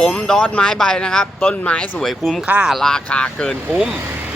ผมดอดไม้ใบนะครับ ต้นไม้สวยคุ้มค่าราคาเกินคุ้ม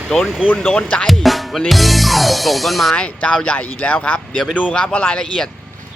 โดนคุณโดนใจ วันนี้ส่งต้นไม้เจ้าใหญ่อีกแล้วครับ เดี๋ยวไปดูครับว่ารายละเอียด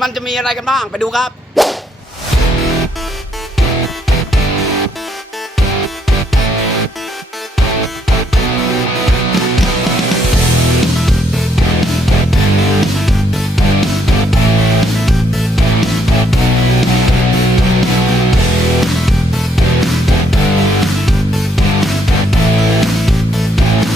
มันจะมีอะไรกันบ้างไปดูครับ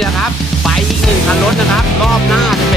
แหละครับ ไปอีกหนึ่งคันรถนะครับ รอบหน้าจะ